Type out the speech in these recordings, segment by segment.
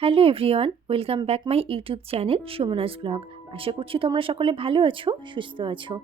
Hello everyone, welcome back my YouTube channel Sumana's blog. আশা করছি তোমরা সকলে ভালো আছো, সুস্থ আছো।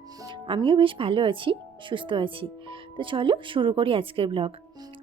আমিও বেশ ভালো আছি, সুস্থ আছি। তো চলো শুরু করি আজকের ব্লগ।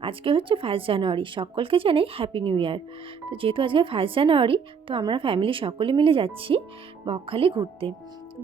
আজকে হচ্ছে ফার্স্ট জানুয়ারি, সকলকে জানাই হ্যাপি নিউ ইয়ার। তো যেহেতু আজকে ফার্স্ট জানুয়ারি, তো আমরা ফ্যামিলি সকলে মিলে যাচ্ছি বকখালি ঘুরতে।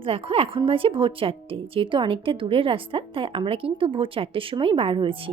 দেখো, এখন বাজে ভোর চারটে, যেহেতু অনেকটা দূরের রাস্তা, তাই আমরা কিন্তু ভোর চারটের সময় বার হয়েছি।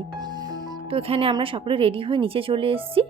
তো এখানে আমরা সকলে রেডি হয়ে নিচে চলে এসেছি।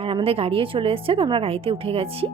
আর আমাদের গাড়িও চলে এসছে, তো আমরা গাড়িতে উঠে গেছি।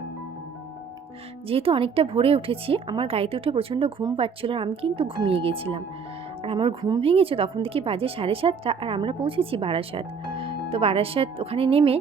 যেহেতু অনেকটা ভোরে উঠেছি, আমার গাড়িতে উঠে প্রচণ্ড ঘুম পাচ্ছিল আর আমি কিন্তু ঘুমিয়ে গেছিলাম। আর আমার ঘুম ভেঙেছে তখন থেকে বাজে সাড়ে সাতটা আর আমরা পৌঁছেছি বারাসাত। তো বারাসাত ওখানে নেমে,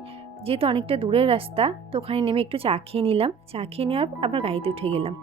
যেহেতু অনেকটা দূরের রাস্তা, তো ওখানে নেমে একটু চা খেয়ে নিলাম। চা খেয়ে নেওয়ার পর আবার গাড়িতে উঠে গেলাম।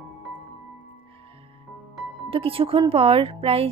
তো কিছুক্ষণ পর প্রায়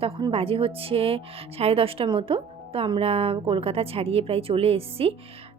তখন বাজে হচ্ছে সাড়ে দশটার মতো, তো আমরা কলকাতা ছাড়িয়ে প্রায় চলে এসেছি।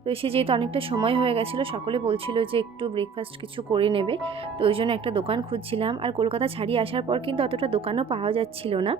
তো এসে যেহেতু অনেকটা সময় হয়ে গেছিল, সকলে বলছিল যে একটু ব্রেকফাস্ট কিছু করে নেবে। তো ওই জন্য একটা দোকান খুঁজছিলাম। আর কলকাতা ছাড়িয়ে আসার পর কিন্তু অতটা দোকানও পাওয়া যাচ্ছিল না।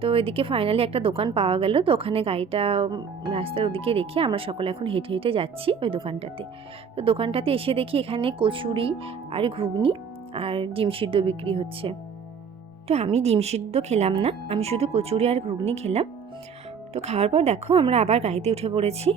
তো এদিকে ফাইনালি একটা দোকান পাওয়া গেল। তো ওখানে গাড়িটা রাস্তার ওদিকে রেখে আমরা সকলে এখন হেঁটে হেঁটে যাচ্ছি ওই দোকানটাতে। তো দোকানটাতে এসে দেখি এখানে কচুরি আর ঘুগনি আর ডিম সিদ্ধ বিক্রি হচ্ছে। তো আমি ডিম সিদ্ধ খেলাম না, আমি শুধু কচুরি আর ঘুগনি খেলাম। তো খাওয়ার পর দেখো আমরা আবার গাড়িতে উঠে পড়েছি।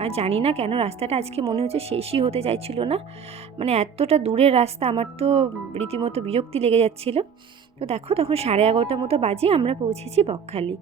আর জানি না কেন রাস্তাটা আজকে মনে হচ্ছে শেষই হতে চাইছিল না। মানে এতটা দূরের রাস্তা আমার তো রীতিমতো বিরক্তি লেগে যাচ্ছিল। তো দেখো তখন সাড়ে এগারোটার মতো বাজে আমরা পৌঁছেছি বকখালি।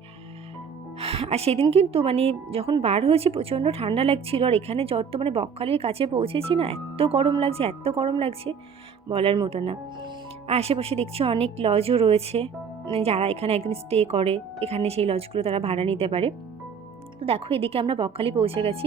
আর সেদিন কিন্তু মানে যখন বার হয়েছি প্রচণ্ড ঠান্ডা লাগছিল আর এখানে যত মানে বকখালির কাছে পৌঁছেছি না, এত গরম লাগছে, এত গরম লাগছে, বলার মতো না। আশেপাশে দেখছি অনেক লজও রয়েছে। মানে যারা এখানে একদিন স্টে করে, এখানে সেই লজগুলো তারা ভাড়া নিতে পারে। তো দেখো, এদিকে আমরা বকখালি পৌঁছে গেছি।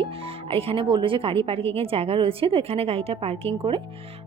আর এখানে বলল যে গাড়ি পার্কিংয়ের জায়গা রয়েছে, তো এখানে গাড়িটা পার্কিং করে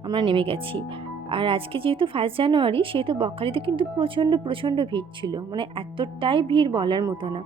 আমরা নেমে গেছি। আর আজকে যেহেতু ফার্স্ট জানুয়ারি সেহেতু বকখালিতে কিন্তু প্রচণ্ড প্রচণ্ড ভিড় ছিল। মানে এতটাই ভিড় বলার মতো না।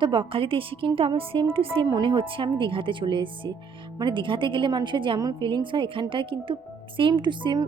তো বকখালিতে এসে কিন্তু আমার সেম টু সেম মনে হচ্ছে আমি দীঘাতে চলে এসেছি। মানে দীঘাতে গেলে মানুষের যেমন ফিলিংস হয়, এখানটায় কিন্তু সেম টু সেম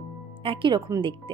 একই রকম দেখতে।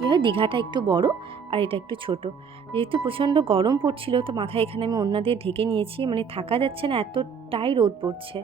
কী হয় দীঘাটা একটু বড় আর এটা একটু ছোট। যেহেতু প্রচণ্ড গরম পড়ছিল, তো মাথায় এখানে আমি অন্য দিয়ে ঢেকে নিয়েছি। মানে থাকা যাচ্ছে না, এতটাই রোদ পড়ছে।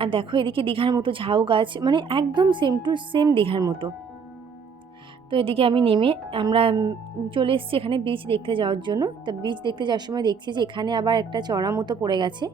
আর দেখো এদিকে দীঘার মতো ঝাউ গাছ মানে একদম সেম টু সেম দীঘার মতো। তো এদিকে আমি নেমে আমরা চলে এসেছি এখানে বিচ দেখতে যাওয়ার জন্য। তো বিচ দেখতে যাওয়ার সময় দেখছি যে এখানে আবার একটা চড়া মতো পড়ে গেছে।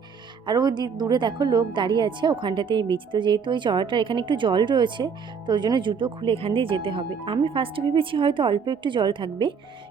আর ওই দূরে দেখো লোক দাঁড়িয়ে আছে ওখানটাতে এই বিচ তো যেহেতু ওই চড়াটার এখানে একটু জল রয়েছে, তো ওই জন্য জুতো খুলে এখান দিয়ে যেতে হবে। আমি ফার্স্টে ভেবেছি হয়তো অল্প একটু জল থাকবে,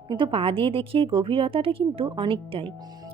কিন্তু পা দিয়ে দেখি গভীরতাটা কিন্তু অনেকটাই।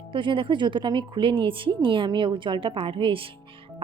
তো ওই জন্য দেখো জুতোটা আমি খুলে নিয়েছি, নিয়ে আমি জলটা পার হয়ে এসে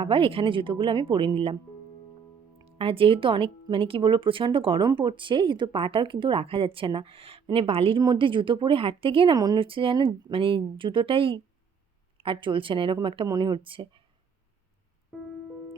আবার এখানে জুতোগুলো আমি পরে নিলাম। আর যেহেতু অনেক মানে কি বলব, প্রচণ্ড গরম পড়ছে, যেহেতু পাটাও কিন্তু রাখা যাচ্ছে না। মানে বালির মধ্যে জুতো পরে হাঁটতে গিয়ে না মনে হচ্ছে যেন মানে জুতোটাই আর চলছে না, এরকম একটা মনে হচ্ছে।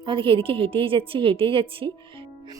তাহলে দেখি এদিকে হেঁটেই যাচ্ছি হেঁটেই যাচ্ছি।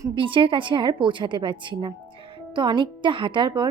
বিচের কাছে আর পৌঁছাতে পারছি না। তো অনেকটা হাঁটার পর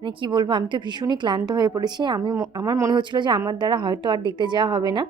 মানে কী বলব, আমি তো ভীষণই ক্লান্ত হয়ে পড়েছি। আমি আমার মনে হচ্ছিল যে আমার দ্বারা হয়তো আর দেখতে যাওয়া হবে না।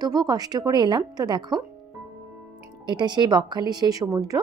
তবুও কষ্ট করে এলাম। তো দেখো এটা সেই বকখালি, সেই সমুদ্র।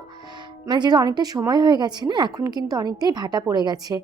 মানে যেহেতু অনেকটা সময় হয়ে গেছে না, এখন কিন্তু অনেকটাই ভাটা পড়ে গেছে।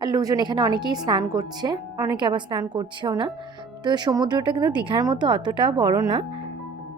আর লোকজন এখানে অনেকেই স্নান করছে, অনেকে আবার স্নান করছেও না। তো সমুদ্রটা কিন্তু দীঘার মতো অতটাও বড় না।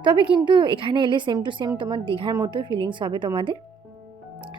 তবে কিন্তু এখানে এলে সেম টু সেম তোমার দীঘার মতো ফিলিংস হবে তোমাদের।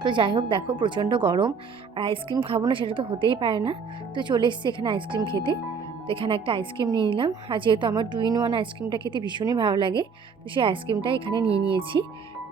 তো যাই হোক, দেখো প্রচণ্ড গরম। আর আইসক্রিম খাব না সেটা তো হতেই পারে না। তো চলে এসেছি এখানে আইসক্রিম খেতে। তো এখানে একটা আইসক্রিম নিয়ে নিলাম। আর যেহেতু আমার টু ইন ওয়ান আইসক্রিমটা খেতে ভীষণই ভালো লাগে, তো সেই আইসক্রিমটা এখানে নিয়ে নিয়েছি।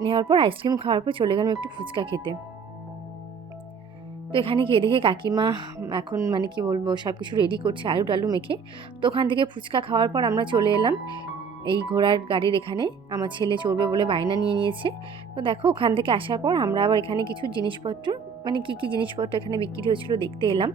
নেওয়ার পর আইসক্রিম খাওয়ার পর চলে গেলাম একটু ফুচকা খেতে। তো এখানে গিয়ে দেখে কাকিমা এখন মানে কি বলব সব কিছু রেডি করছে আলু টালু মেখে। তো ওখান থেকে ফুচকা খাওয়ার পর আমরা চলে এলাম এই ঘোড়ার গাড়ির এখানে। আমার ছেলে চড়বে বলে বায়না নিয়ে নিয়েছে। তো দেখো ওখান থেকে আসার পর আমরা আবার এখানে কিছু জিনিসপত্র মানে কি কি জিনিসপত্র এখানে বিক্রি হচ্ছিল দেখতে এলাম।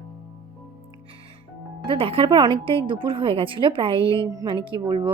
তো দেখার পর অনেকটাই দুপুর হয়ে গেছিল, প্রায় মানে কি বলব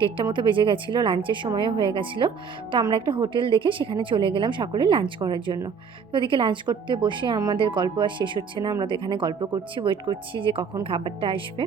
দেড়টা মতো বেজে গেছিল, লাঞ্চের সময়ও হয়ে গেছিল। তো আমরা একটা হোটেল দেখে সেখানে চলে গেলাম সকলে লাঞ্চ করার জন্য। তো ওদিকে লাঞ্চ করতে বসে আমাদের গল্প আর শেষ হচ্ছে না, আমরা তো এখানে গল্প করছি, ওয়েট করছি যে কখন খাবারটা আসবে।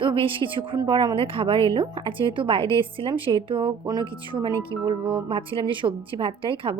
তো বেশ কিছুক্ষণ পর আমাদের খাবার এলো। আর যেহেতু বাইরে এসেছিলাম, সেহেতু কোনো কিছু মানে কি বলব, ভাবছিলাম যে সবজি ভাতটাই খাব।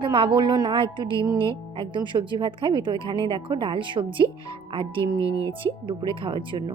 তো মা বলল, না, একটু ডিম নে। একদম সবজি ভাত খাবি তো। এখানে দেখো ডাল, সবজি আর ডিম নিয়ে নিয়েছি দুপুরে খাওয়ার জন্য।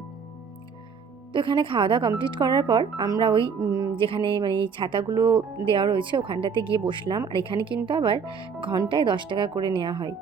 তো এখানে খাওয়া দাওয়া কমপ্লিট করার পর আমরা ওই যেখানে মানে ছাতাগুলো দেওয়া রয়েছে, ওখানটাতে গিয়ে বসলাম। আর এখানে কিন্তু আবার ঘন্টায় দশ টাকা করে নেওয়া হয়।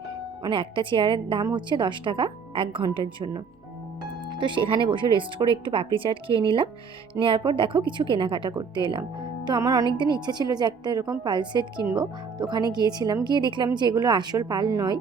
মানে একটা চেয়ারের দাম হচ্ছে দশ টাকা এক ঘণ্টার জন্য। তো সেখানে বসে রেস্ট করে একটু পাপড়ি চাট খেয়ে নিলাম। নেওয়ার পর দেখো কিছু কেনাকাটা করতে এলাম। তো আমার অনেক দিন ইচ্ছে ছিল যে একটা এরকম পাল সেট কিনবো। তো ওখানে গিয়েছিলাম, গিয়ে দেখলাম যে এগুলো আসল পাল নয়।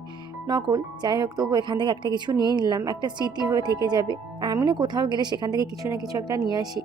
নকল, যাই হোক তবু এখান থেকে একটা কিছু নিয়ে নিলাম, একটা স্মৃতি হয়ে থেকে যাবে। আর আমি না কোথাও গেলে সেখান থেকে কিছু না কিছু একটা নিয়ে আসি।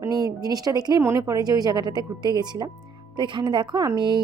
মানে জিনিসটা দেখলেই মনে পড়ে যে ওই জায়গাটাতে ঘুরতে গেছিলাম। তো এখানে দেখো আমি এই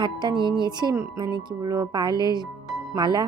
হারটা নিয়ে নিয়েছি মানে কি বলব পার্লের মালা,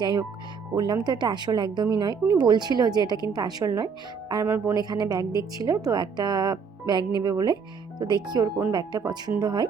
যাই হোক। বললাম, তো এটা আসল একদমই নয়। উনি বলছিল যে এটা কিন্তু আসল নয়। আর আমার বোন এখানে ব্যাগ দেখছিল, তো একটা ব্যাগ নেবে বলে, তো দেখি ওর কোন ব্যাগটা পছন্দ হয়।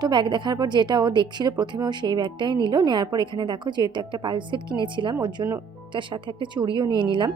তো ব্যাগ দেখার পর যেটা ও দেখছিল, প্রথমে ও সেই ব্যাগটাই নিল। নেওয়ার পর এখানে দেখো, যেহেতু একটা পালসেট কিনেছিলাম, ওর জন্য তার সাথে একটা চুড়িও নিয়ে নিলাম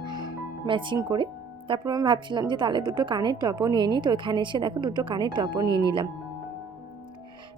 ম্যাচিং করে। তারপর আমি ভাবছিলাম যে তাহলে দুটো কানের টপও নিয়ে নিই। তো এখানে এসে দেখো, দুটো কানের টপও নিয়ে নিলাম।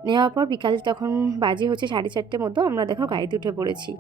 নেওয়ার পর বিকাল তখন বাজে হচ্ছে সাড়ে চারটে মতো, আমরা দেখো গাড়িতে উঠে পড়েছি।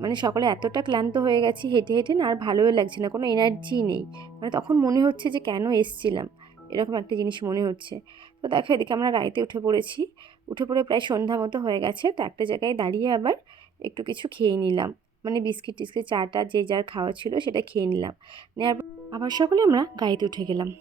মানে সকালে এতটা ক্লান্ত হয়ে গেছি, হেঁটে হেঁটে না আর ভালোও লাগছে না, কোনো এনার্জি নেই। মানে তখন মনে হচ্ছে যে কেন এসছিলাম, এরকম একটা জিনিস মনে হচ্ছে। তো দেখো এদিকে আমরা গাড়িতে উঠে পড়েছি, উঠে পড়ে প্রায় সন্ধ্যা মতো হয়ে গেছে, তো একটা জায়গায় দাঁড়িয়ে আবার একটু কিছু খেয়ে নিলাম। মানে বিস্কিট টিস্কিট চাটা যে যার খাওয়া ছিল সেটা খেয়ে নিলাম। নেওয়ার পর আবার সকলে আমরা গাড়িতে উঠে গেলাম।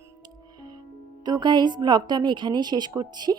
তো গাইজ ব্লগটা আমি এখানেই শেষ করছি।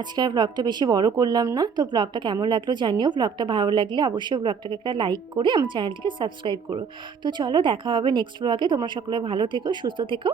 আজকে আর ব্লগটা বেশি বড় করলাম না, তো ব্লগটা কেমন লাগল জানিও। ব্লগটা ভালো লাগলে অবশ্যই ব্লগটাকে একটা লাইক করে আমার চ্যানেলটিকে সাবস্ক্রাইব করো। তো চলো দেখা হবে নেক্সট ব্লগে তোমরা সকলে ভালো থেকো, সুস্থ থেকো।